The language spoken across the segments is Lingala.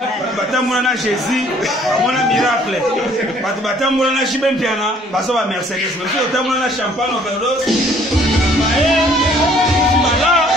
bato batambola na jésus bamona miracle bato batambola na jibe mpiana bazo ba mercedes bato batambola na champagne overdos baye bala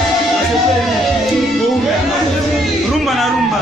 rumba na rumba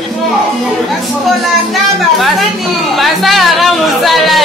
basalaka mosala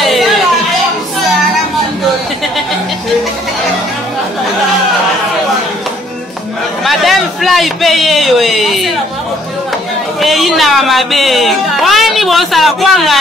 madame fly mpe yeyo eyinaka mabe wani bosala kwanga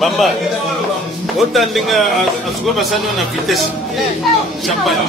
mama otandinga asuka basani na vitesse champagne